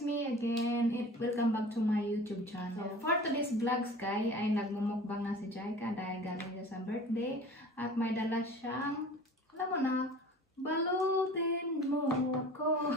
it's me again. It, welcome back to my YouTube channel. So, for today's vlogs, guys, ay nagmumukbang na si Jaika dahil galing niya sa birthday. At may dala siyang, alam mo na, balutin mo ako.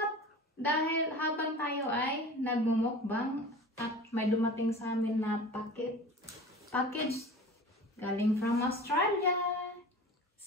at dahil habang tayo ay nagmumukbang at may dumating sa amin na packet, package galing from Australia.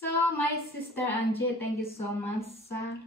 So, my sister Angie, thank you so much sa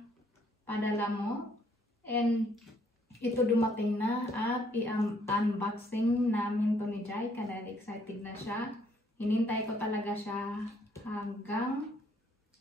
padala mo. And ito dumating na at i-unboxing namin to ni Jai dahil excited na siya. Hinintay ko talaga siya hanggang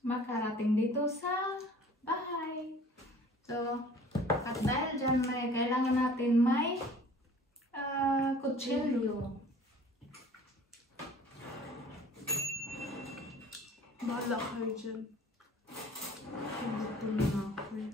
makarating dito sa bahay. So, at dahil dyan may kailangan natin may uh, kutsilyo. Bahala kayo dyan. Gutom na ako eh.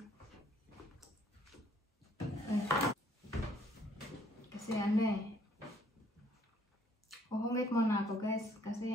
Kasi ano eh. Uhungit muna ako guys. Kasi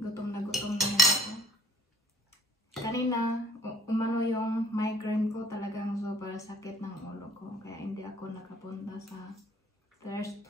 gutom na gutom na ako. Kanina, umano yung migraine ko talagang sobrang sakit ng ulo ko. Kaya hindi ako nakapunta sa first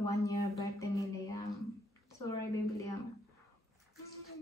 one year birthday ni Liam. Sorry, baby Liam.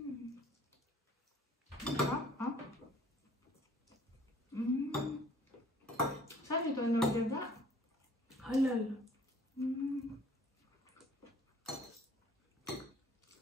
Mm. Ah, ah. Mm. Saan ito in-order ba? Halal. Mm.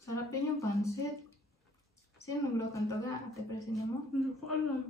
Sarap din yung pansit. Sino nagluto nito ga? Ate Presin mo? Hindi ko alam.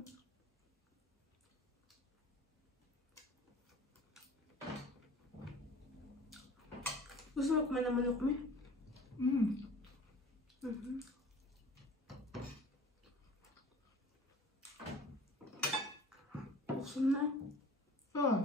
Gusto mo kumain ng manok mo? Mm. Mhm. Buksan na. Oh.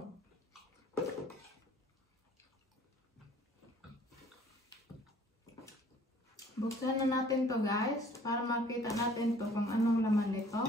Buksan na natin to guys para makita natin to kung anong laman nito.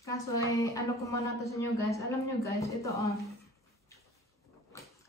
Kaso eh, ano ko muna to sa inyo guys. Alam nyo guys, ito oh.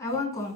Ewan ko.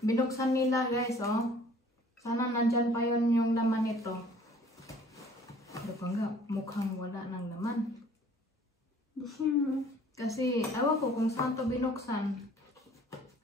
Binuksan nila guys oh. Sana nandyan pa yun yung laman nito. Nga, mukhang wala ng laman. Kasi, awa ko kung saan to binuksan.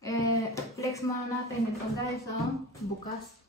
Eh, flex muna natin ito guys, oh. Bukas.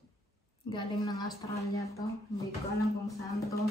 Galing ng Australia to. Hindi ko alam kung saan to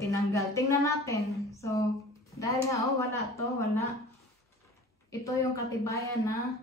tinanggal. Tingnan natin. So, dahil nga, oh, wala to, wala. Ito yung katibayan na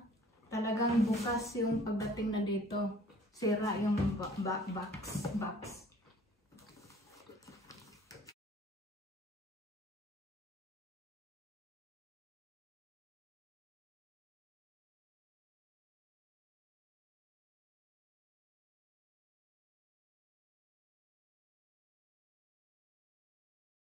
talagang bukas yung pagdating na dito. Sira yung box. Box.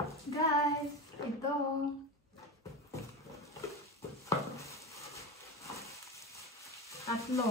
Guys, ito. Tatlo.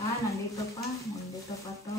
Ah, nandito pa. Nandito pa to.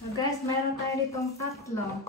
So guys, meron tayo ditong tatlo.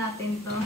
Natin to.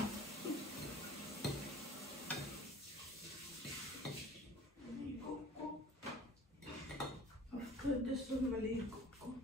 After this maligo ko.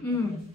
Mm.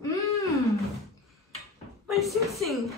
Mm. May sing-sing.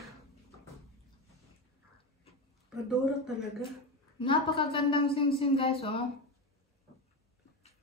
Padora talaga. Napakagandang sing-sing guys, oh.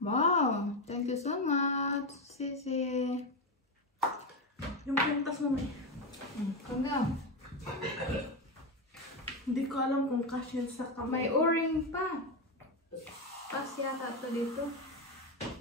Wow! Thank you so much, Sisi. Yung pintas mo may. Hanggang. Hindi ko alam kung kasya sa May kamay. o-ring pa. Pas yata to dito.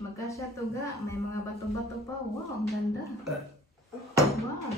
Magkasya to ga. May mga bato-bato pa. Wow, ang ganda. Wow.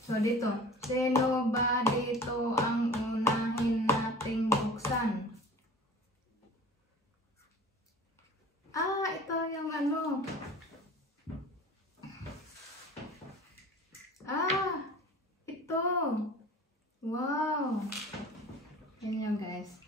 So dito, sino ba dito ang unahin nating buksan? Ah, ito yung ano. Ah, ito. Wow. Yan yan guys.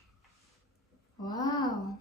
Wow.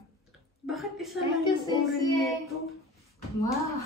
Bakit isa Thank lang you, yung Sisi. nito? Wow.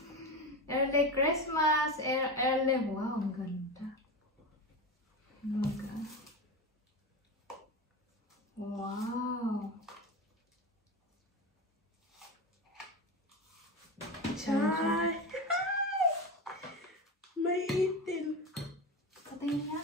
early Christmas. Early. Wow, ang ganda. God. Wow. Chay! May itin. Patingin niya.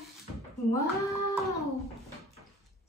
Wow.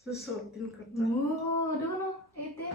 Susuotin ko to. Oh, doon o. 18.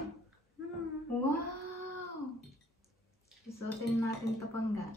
Hmm. Wow. Isuotin natin to pangga.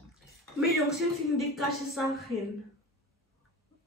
May yung since hindi kasya sa akin.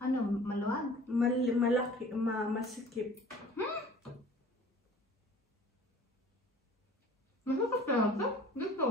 Ano, maluwag? Mal malaki, ma masikip. Masakit na ito? Dito.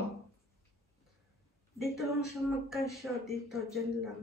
Dito lang siya magkasya. Dito, dyan lang.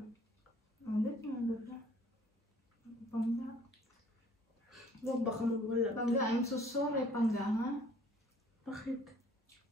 Oh, dito na dito. Pangga. Wow, baka mawala. Pangga, I'm so sorry, Pangga, ha? Bakit?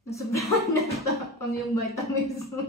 Nasobrahan na tapang yung vitamins mo.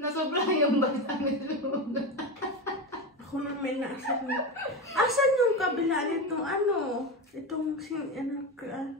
Nasobrahan yung vitamins mo. Ako na may naasap na. Asan yung kabila nitong ano? Itong sin... Ano? ka-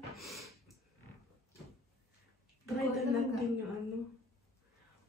Try na talaga. natin yung ano.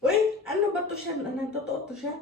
Wait! Ano ba to siya? Ano? Totoo to siya?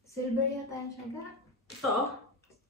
Silver yata yan siya, ga? Totoo?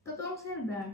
Totoong silver.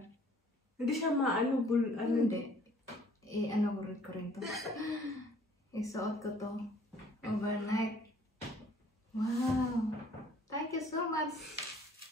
Hindi siya maano, bul... Ano? Hindi. Eh, ano ko rin ko rin to. Isuot ko to. Overnight. Wow. Thank you so much.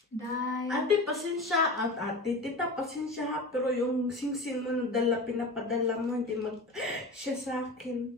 Dai. Ate, pasensya. At ate, tita, pasensya ha. Pero yung singsin mo na dala, pinapadala mo, hindi mag... siya sa akin.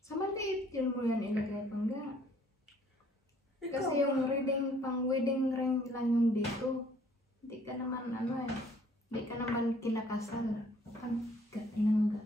Sa maliit yun mo yan ilagay pangga. Ikaw, Kasi yung reading, pang wedding ring lang yung dito. Hindi ka naman ano eh. Hindi ka naman kinakasal. Ano? Gati na mga.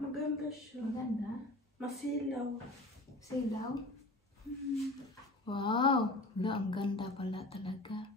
maganda siya. Maganda. Masilaw. Silaw. Wow! Wala, ang ganda pala talaga.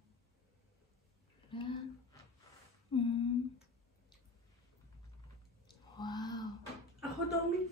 Wala. Mm. Wow! Ako, Domi.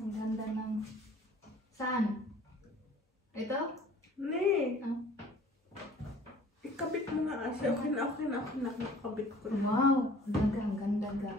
Ang ganda ng... Saan? Ito? Ne. Ah. Ikabit mo nga kasi. Okay na, okay na, okay na. Nakabit ko na. Wow! Talaga, ang ganda ga.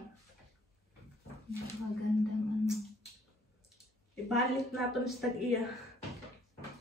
Magandang ano. Ibalik natin sa tag-iya.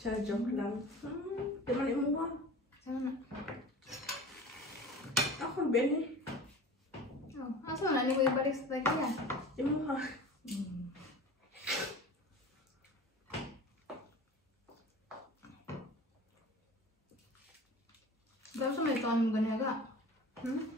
Joke lang. Hmm, di man imuha. Sana. Ako, Benny. Oh, asa na ni mo ibalik sa tagiya? Imuha. Mm. Gawin sa may kaano mo ganiya ga? Hmm?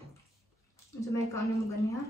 Sa may kaano mo ganiya?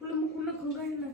Wala mo kunag kung gaya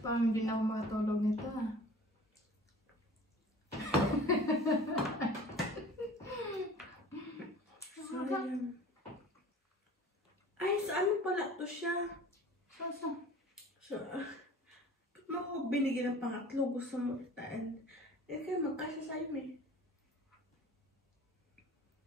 Parang hindi na ako makatulog nito ah. Sayang. Ay, sa ano pala to siya? Sasa. Sa... Ba't mo ako binigyan ng pangatlo? Gusto mo itaan. Eh, kaya magkasya sa'yo eh.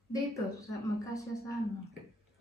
Dito, sa, magkasya sa ano.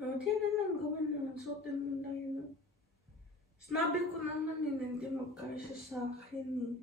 Oh, diyan na lang. Gawin na lang. Suotin mo lang yun. Sinabi ko naman yun, hindi magkasya sa akin eh.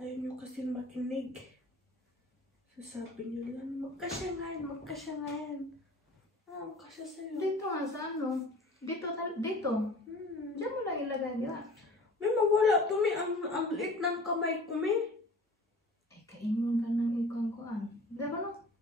Ayaw nyo kasi makinig. Sasabi nyo lang, magkasya nga yan, magkasya nga yan. Ah, magkasya sa'yo. Dito nga sa ano. Dito, tal- dito. Hmm. Diyan mo lang ilagay ga. May mawala to, may ang, ang liit ng kamay ko, may. Ay, kaingon ka ng ikong kuan. Diba no?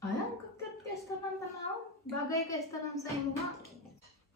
Ay, ang kakat ka sa ng tanaw. Bagay ka sa ng sa imo nga.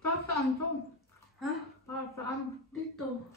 Para saan to? Ha? Para saan? Dito.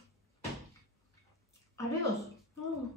Adios. Oh.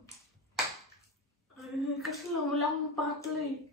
Ay, kasi lang, wala akong patlo eh.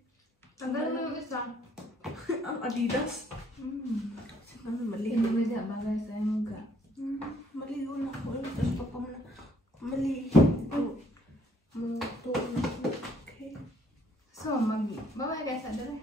Tanggalin mo yung isa. ang Adidas. Hmm. Kasi naman mali. Hindi siya bagay sa imo ga? Hmm, maligo na ako. Tapos papa mo na. Mali. Oh. Mga to. Okay. So, mag... Babay kayo sa dala.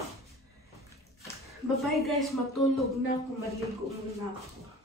Bye-bye guys, matulog na ako. Maligo muna ako.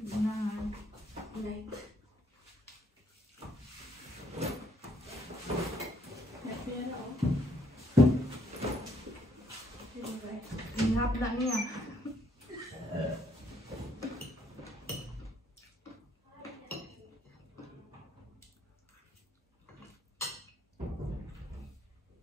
Na. Night. Napira ako. Anyway. Hinapla niya.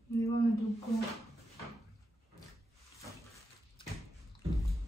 Hindi mo madugo.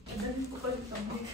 Madali ko pa yung tablet.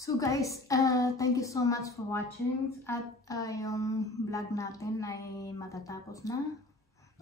So guys, uh, thank you so much for watching. At uh, yung vlog natin ay matatapos na.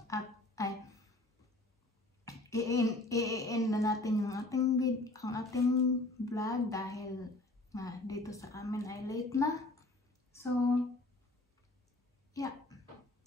At ay i-end na natin yung ating vid ang ating vlog dahil nga dito sa amin ay late na. So yeah.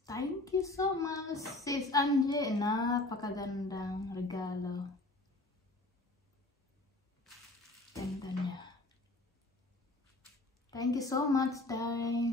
Thank you so much, Sis Anje. Napakagandang regalo. Ganda niya. Thank you so much, Day.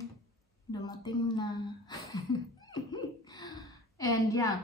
Dumating na. And yeah.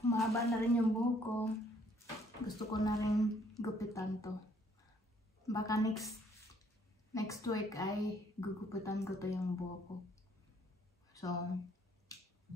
Mahaba na rin yung buhok ko. Gusto ko na rin gupitan to. Baka next next week ay gugupitan ko to yung buhok ko. So,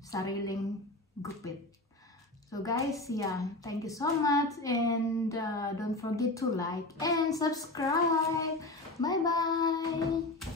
sariling gupit. So guys, yeah, thank you so much and uh, don't forget to like and subscribe. Bye bye.